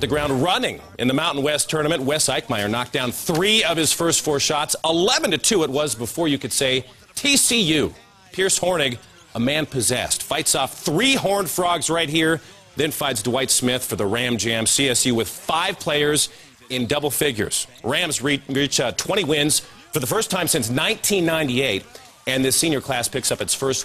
The ground running in the Mountain West tournament. Wes Eikmeier knocked down three of his first four shots. 11 to 2 it was before you could say TCU. Pierce Hornung, a man possessed, fights off three horned frogs right here, then fights Dwight Smith for the Ram Jam. CSU with five players in double figures. Rams reach, reach uh, 20 wins for the first time since 1998, and this senior class picks up its first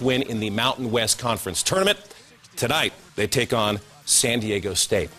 win in the Mountain West Conference tournament. Tonight, they take on San Diego State.